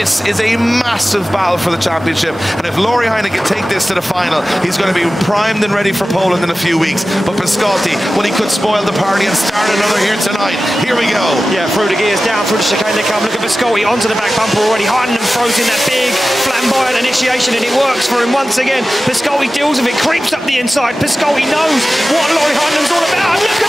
This is a massive battle for the championship, and if Lauri Heinonen can take this to the final, he's going to be primed and ready for Poland in a few weeks. But Piskolty, well, he could spoil the party and start another here tonight. Here we go. Yeah, through the gears, down through the chicane they come. Look at Piskolty onto the back bumper already. Heinonen throws in that big flamboyant initiation, and it works for him once again. Piskolty deals with it, creeps up the inside. Piskolty knows what Lauri Heinonen's all about. And look at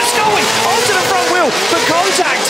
Piskolty onto the front wheel, but contact.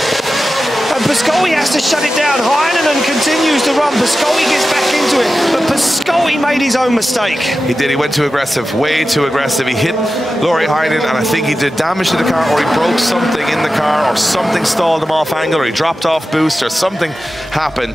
And Piskolty has to shut it down. Heinonen continues to run. Piskolty gets back into it, but Piskolty made his own mistake. He did. He went too aggressive, way too aggressive. He hit Lauri Heinonen, and I think he did damage to the car, or he broke something in the car, or something stalled him off angle, or he dropped off boost, or something happened.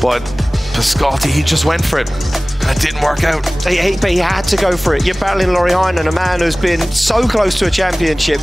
But Piskolty, he just went for it. That didn't work out. He, he, but he had to go for it. You're battling Lauri Heinonen, a man who's been so close to a championship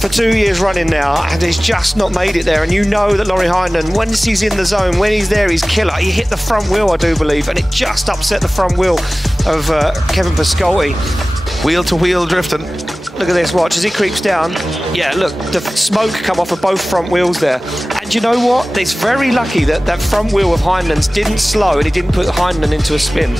for two years running now, and he's just not made it there. And you know that Lauri Heinonen, once he's in the zone, when he's there, he's killer. He hit the front wheel, I do believe, and it just upset the front wheel of uh, Kevin Piskolty. Wheel to wheel drifting. Look at this, watch as he creeps down. Yeah, look, the smoke come off of both front wheels there. And you know what? It's very lucky that that front wheel of Heinonen's didn't slow and he didn't put Heinonen into a spin.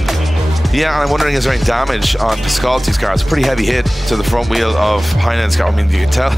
Yeah, and I'm wondering is there any damage on Piskolty's car? It's a pretty heavy hit to the front wheel of Heinonen's car. I mean, you can tell.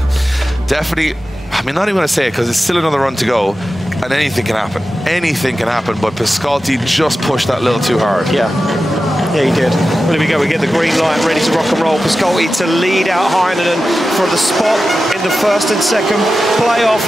Definitely, I mean, not even going to say it because it's still another run to go and anything can happen. Anything can happen, but Piskolty just pushed that little too hard. Yeah. Yeah, he did. Well, here we go. We get the green light ready to rock and roll. Piskolty to lead out Heinonen for the spot in the first and second playoff.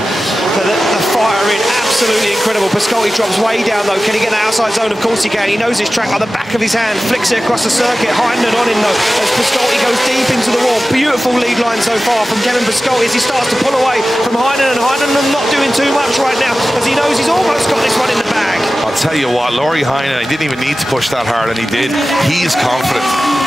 The, the fire in absolutely incredible. Piskolty drops way down though. Can he get the outside zone? Of course he can. He knows his track like the back of his hand. Flicks it across the circuit. Heinonen on him though. As Piskolty goes deep into the wall. Beautiful lead line so far from Kevin Piskolty as he starts to pull away from Heinonen. And Heinonen not doing too much right now as he knows he's almost got this one in the bag. I'll tell you what, Lauri Heinonen, I didn't even need to push that hard, and he did. He's confident.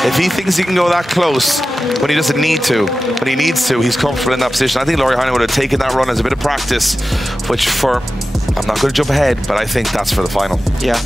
If he thinks he can go that close when he doesn't need to, when he needs to, he's comfortable in that position. I think Lauri Heinonen would have taken that run as a bit of practice, which for, I'm not going to jump ahead, but I think that's for the final. Yeah.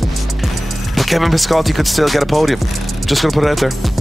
But Kevin Piskolty could still get a podium. Just going to put it out there.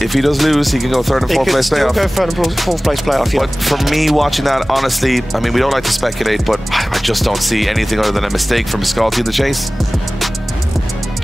If he does lose, he can go third and fourth place playoff. go third and fourth place playoff. Yeah. But for me, watching that, honestly, I mean, we don't like to speculate, but I just don't see anything other than a mistake from Piskolty in the chase.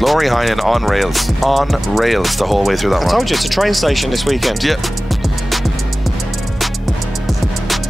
Lauri Heinonen on rails, on rails the whole way through that I run. told you it's a train station this weekend. Yeah.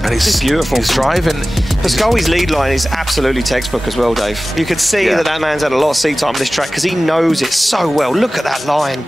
And he's It's beautiful. He's driving. Piskolty's lead line is absolutely textbook as well, Dave. You could see Yeah. that that man's had a lot of seat time on this track because he knows it so well. Look at that line.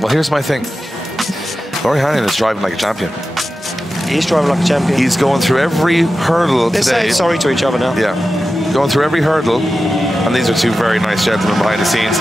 Well, here's my thing. Lauri Heinonen is driving like a champion. He's driving like a champion. He's going through every hurdle They're today. saying sorry to each other now. Yeah, going through every hurdle, and these are two very nice gentlemen behind the scenes.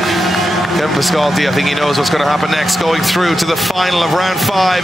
Kevin Piskolty, I think he knows what's going to happen next. Going through to the final of round five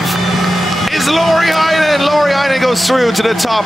is Lauri Heinonen. Lauri Heinonen goes through to the top.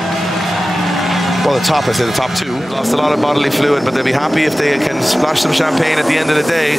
Well, the top, I say the top two. Lost a lot of bodily fluid, but they'll be happy if they can splash some champagne at the end of the day.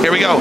Here we go.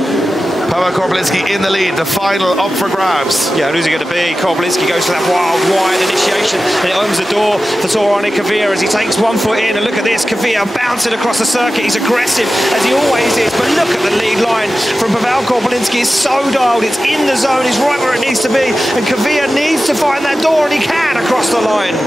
Pawel Korpulinski in the lead. The final up for grabs. Yeah, who's it going to be? Korpulinski goes for that wild, wide initiation, and it opens the door for Tor Arne Kvia as he takes one foot in. And look at this, Kvia bouncing across the circuit. He's aggressive, as he always is. But look at the lead line from Pawel Korpulinski. It's so dialed. It's in the zone. It's right where it needs to be. And Kvia needs to find that door, and he can across the line.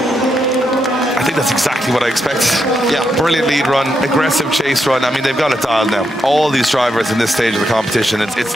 I think that's exactly what I expected. Yeah, brilliant lead run, aggressive chase run. I mean, they've got it dialed now. All these drivers in this stage of the competition, it's it's,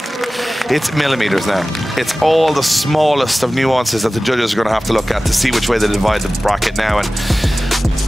it's millimeters now. It's all the smallest of nuances that the judges are going to have to look at to see which way they divide the bracket now. And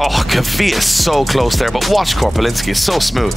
oh, Kvia is so close there, but watch Korpulinski, it's so smooth.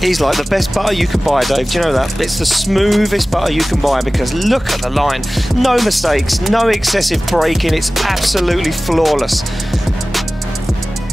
He's like the best butter you can buy, Dave. Do you know that? It's the smoothest butter you can buy because look at the line. No mistakes, no excessive braking. It's absolutely flawless.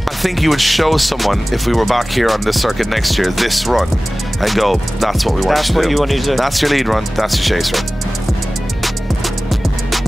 I think you would show someone if we were back here on this circuit next year, this run, and go, that's what we want That's you to what you want to do. That's your lead run, that's your chase run.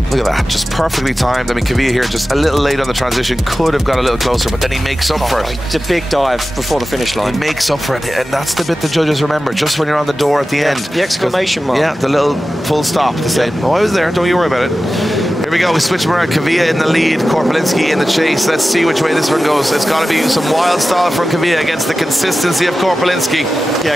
Look at that, just perfectly timed. I mean, Kvia here just a little late on the transition, could have got a little closer, but then he makes up oh, for it. It's a big dive before the finish line. He makes up for it, and that's the bit the judges remember. Just when you're on the door at the end, the exclamation mark. Yeah, the little full stop to say, "Oh, I was there. Don't you worry about it." Here we go. We switch around. Kvia in the lead. Korpulinski in the chase. Let's see which way this one goes. It's got to be some wild style from Kvia against the consistency of Korpulinski. Yeah,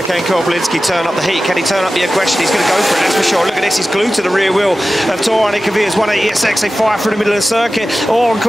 can Korpulinski turn up the heat? Can he turn up the aggression? He's going to go for it, that's for sure. Look at this. He's glued to the rear wheel of Tor Arne Kvia's 180 SX. They fire through the middle of the circuit. Oh, and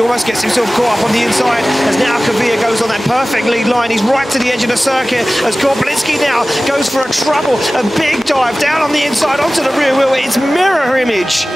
almost gets himself caught up on the inside as now Kvia goes on that perfect lead line. He's right to the edge of the circuit as Korpulinski now goes for a trouble, a big dive down on the inside onto the rear wheel. It's mirror image.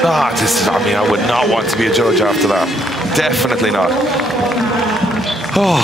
Ah, this is, I mean, I would not want to be a judge after that. Definitely not. Oh,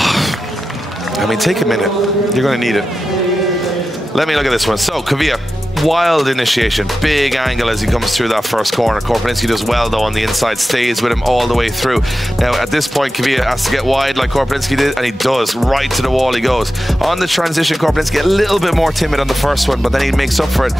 I mean, take a minute. You're going to need it. Let me look at this one. So, Kvia, wild initiation, big angle as he comes through that first corner. Korpulinski does well though on the inside, stays with him all the way through. Now at this point, Kvia has to get wide like Korpulinski did, and he does. Right to the wall he goes. On the transition, Korpulinski a little bit more timid on the first one, but then he makes up for it.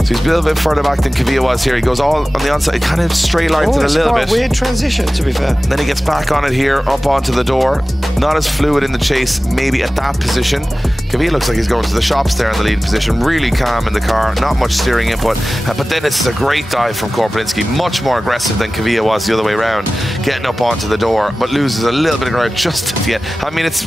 So he's a little bit further back than Kvia was here. He goes all on the onside, kind of straight lines Oh, it a little bit. weird transition, to be fair. Then he gets back on it here, up onto the door. Not as fluid in the chase, maybe at that position. Kvia looks like he's going to the shops there in the lead position. Really calm in the car, not much steering input. Uh, but then it's a great dive from Korpulinski, much more aggressive than Kvia was the other way around, getting up onto the door, but loses a little bit of ground just at the end. I mean, it's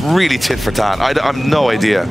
really tit for tat. I, have no idea.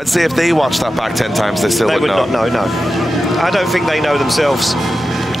I'd say if they watched that back 10 times, they still They would wouldn't not know. know, no. I don't think they know themselves.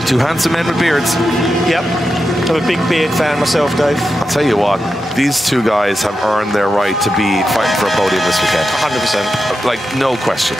Two handsome men with beards. Yep. I'm a big beard fan myself, Dave. I'll tell you what, these two guys have earned their right to be fighting for a podium this weekend. 100%. like no question.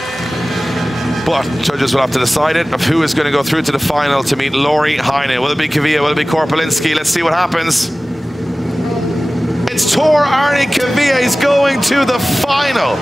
But judges will have to decide it of who is going to go through to the final to meet Lauri Heinonen. Will it be Kvia? Will it be Korpulinski? Let's see what happens. It's Tor Arne Kvia. He's going to the final.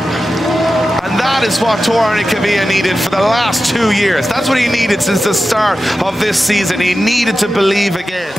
And that is what Tor Arne Kvia needed for the last two years. That's what he needed since the start of this season. He needed to believe again.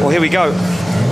Well, here we go.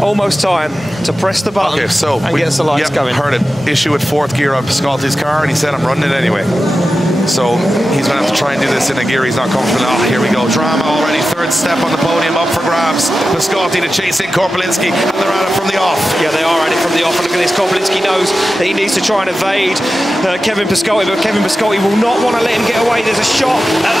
Almost time to press the button Okay, so and we get the lights yeah, going. heard an issue with fourth gear on Piskolty's car, and he said, "I'm running it anyway." So he's going to have to try and do this in a gear he's not comfortable. in. Oh, here we go. Drama already. Third step on the podium, up for grabs. Piskolty to chase in Korpulinski, and they're at it from the off. Yeah, they are at it from the off. And look at this. Korpulinski knows that he needs to try and evade uh, Kevin Piskolty, but Kevin Piskolty will not want to let him get away. There's a shot at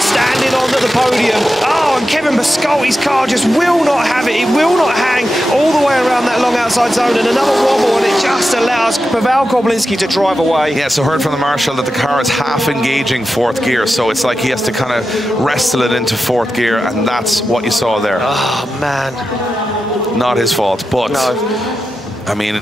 standing on the podium. Oh, and Kevin Piskolty's car just will not have it. It will not hang all the way around that long outside zone. And another wobble, and it just allows Pawel Korpulinski to drive away. Yeah, so heard from the marshal that the car is half engaging fourth gear, so it's like he has to kind of wrestle it into fourth gear, and that's what you saw there. Oh, man. Not his fault, but No. I mean,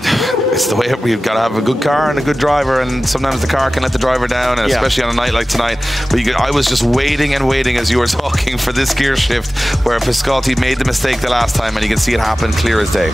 it's the way we've got to have a good car and a good driver, and sometimes the car can let the driver down, and Yeah. especially on a night like tonight. But you could, I was just waiting and waiting as you were talking for this gear shift where Piskolty made the mistake the last time, and you can see it happen clear as day.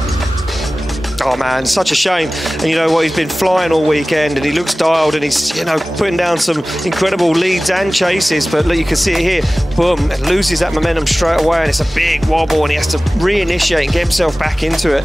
Oh man, such a shame. And you know what? He's been flying all weekend, and he looks dialed, and he's you know putting down some incredible leads and chases. But look, you can see it here. Boom, and loses that momentum straight away, and it's a big wobble, and he has to reinitiate and get himself back into it.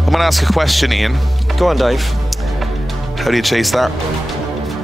I'm going to ask a question, Ian. Go on, Dave. How do you chase that?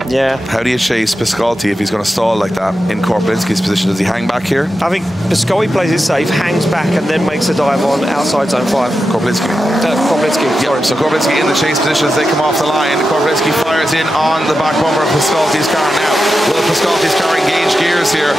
Yeah, How do you chase Piskolty if he's going to stall like that in Korpulinski's position? Does he hang back here? I think Piskolty plays it safe, hangs back, and then makes a dive on outside zone five. Korpulinski. Uh, Korpulinski, sorry. So Korpulinski in the chase position as they come off the line. Korpulinski fires in on the back bumper of Piskolty's car now. Will Piskolty's car engage gears here?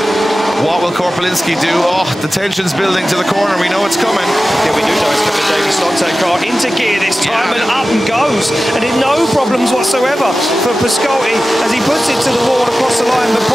What will Korpulinski do? Oh, the tension's building to the corner. We know it's coming. Yeah, we do know it's coming. David Stockton car into gear this time Yeah. and up and goes. And in no problems whatsoever for Piskolty as he puts it to the wall across the line. But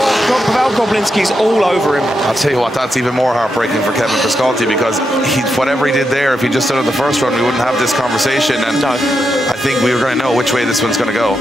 Pawel Korpulinski's all over him. I'll tell you what, that's even more heartbreaking for Kevin Piskolty because he, whatever he did there, if he just stood at the first run, we wouldn't have this conversation. And No. I think we were going to know which way this one's going to go.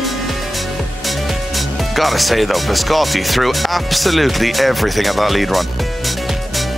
Gotta say though, Piskolty threw absolutely everything at that lead run.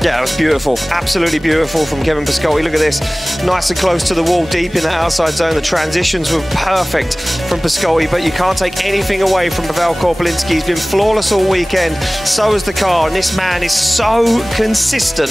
Yeah, it was beautiful. Absolutely beautiful from Kevin Piskolty. Look at this. Nice and close to the wall, deep in the outside zone. The transitions were perfect from Piskolty, but you can't take anything away from Pawel Korpulinski. He's been flawless all weekend. So is the car. And this man is so consistent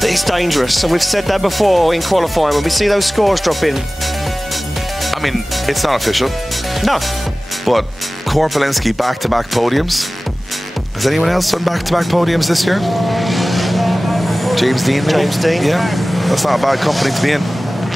that he's dangerous. And we've said that before in qualifying. When we see those scores drop in, I mean, it's not official, no. but Korpulinski back-to-back podiums. Has anyone else done back-to-back podiums this year? James Deane? James Deane. Yeah, that's not a bad company to be in.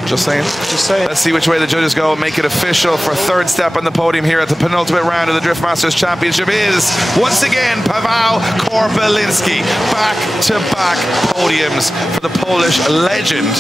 Just saying. Just saying. Let's see which way the judges go. Make it official for third step on the podium here at the penultimate round of the Drift Masters Championship is once again Paweł Korpulinski. Back to back podiums for the Polish legend.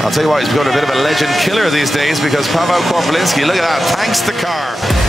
I'll tell you what, he's become a bit of a legend killer these days because Paweł Korpulinski, look at that, thanks the car.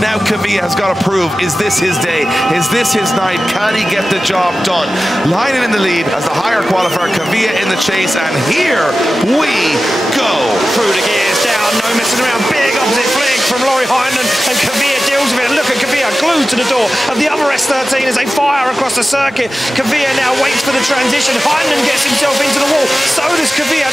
Now Kvia has got to prove, is this his day? Is this his night? Can he get the job done? Leinen in the lead as the higher qualifier, Kvia in the chase, and here we go. Through the gears, down, no messing around, big opposite flick from Lauri Heinonen, and Kvia deals with it. Look at Kvia glued to the door of the other S13 as they fire across the circuit. Kvia now waits for the transition. Heinonen gets himself into the wall. So does Kvia.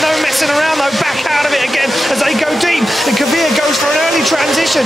No messing around though. Back out of it again as they go deep. And Kvia goes for an early transition.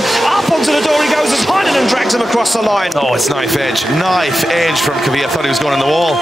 Across the line. Oh, it's knife edge. Knife edge from Kvia. I thought he was going in the wall.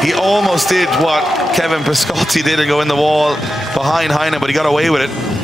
He almost did what Kevin Piskolty did and go in the wall behind Heine, but he got away with it.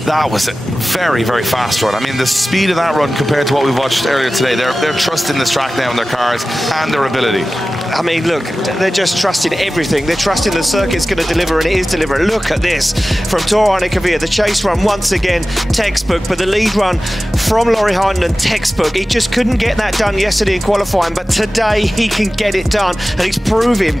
That was a very, very fast run. I mean, the speed of that run compared to what we watched earlier today, they're, they're trusting this track now in their cars and their ability. I mean, look, they're just trusting everything. They're trusting the circuit's going to deliver, and it is delivering. Look at this from Tor Arne Kvia. The chase run, once again, textbook, but the lead run from Lauri Heinonen, textbook. He just couldn't get that done yesterday in qualifying, but today he can get it done, and he's proving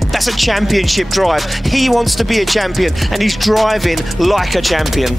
that's a championship drive. He wants to be a champion, and he's driving like a champion.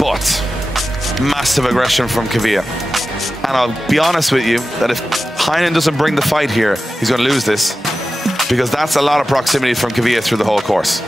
But massive aggression from Kvia. And I'll be honest with you that if Heinonen doesn't bring the fight here, he's going to lose this. Because that's a lot of proximity from Kvia through the whole course.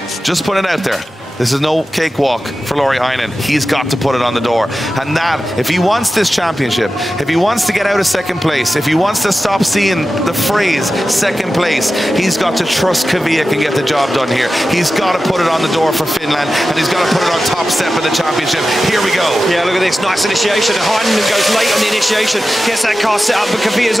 Just put it out there. This is no cakewalk for Lauri Heinonen. He's got to put it on the door. And that, if he wants this championship, if he wants to get out of second place, if he wants to stop seeing the phrase second place, he's got to trust Kvia can get the job done here. He's got to put it on the door for Finland, and he's got to put it on top step of the championship. Here we go. Yeah, look at this. Nice initiation. Heinonen goes late on the initiation, gets that car set up, but Kvia's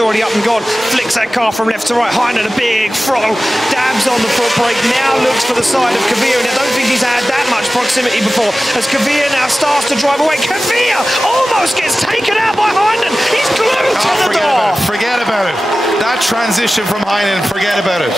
already up and gone. Flicks that car from left to right. Heinonen, a big throttle, dabs on the foot brake, now looks for the side of Kvia, and I don't think he's had that much proximity before as Kvia now starts to drive away. Kvia almost gets taken out by Heinonen. He's glued oh, to the forget door. About it. Forget about it. That transition from Heinonen, forget about it.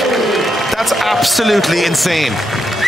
That's absolutely insane.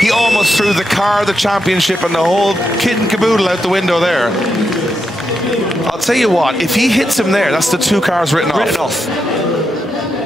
He almost threw the car, the championship, and the whole kit and caboodle out the window there. I'll tell you what, if he hits him there, that's the two cars written, written off. off.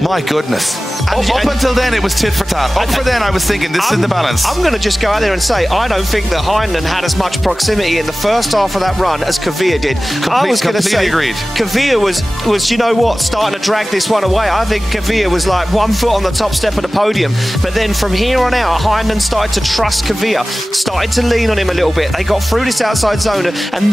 My goodness. And, oh, up, until then, it was tit for tat. Up for then, I was thinking this I'm, is the balance. I'm going to just go out there and say I don't think that Heinonen had as much proximity in the first half of that run as Kvia did. Complete, I was going to say agreed. Kvia was was you know what starting to drag this one away. I think Kvia was like one foot on the top step of the podium, but then from here on out, Heinonen started to trust Kvia, started to lean on him a little bit. They got through this outside zone, and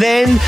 then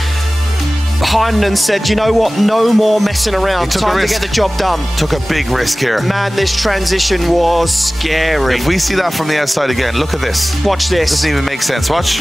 Heinonen said, you know what, no more messing around. Time to get the job done. Took a big risk here. Man, this transition was scary. If we see that from the outside again, look at this. Watch this. Doesn't even make sense. Watch.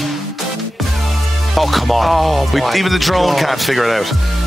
Oh, come on. Oh, we, even the drone God. can't figure it out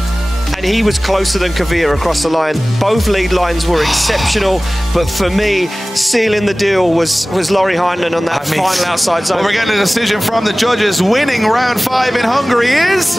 and he was closer than Kvia across the line. Both lead lines were exceptional, but for me, sealing the deal was was Lauri Heinonen on that I mean, final outside zone. Well, we're getting a decision from the judges. Winning round five in Hungary is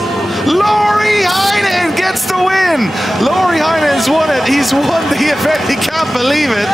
Lauri Heinonen gets the win. Lauri Heinonen's won it. He's won the event. He can't believe it.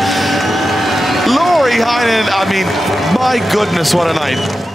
Lauri Heinonen, I mean, my goodness, what a night.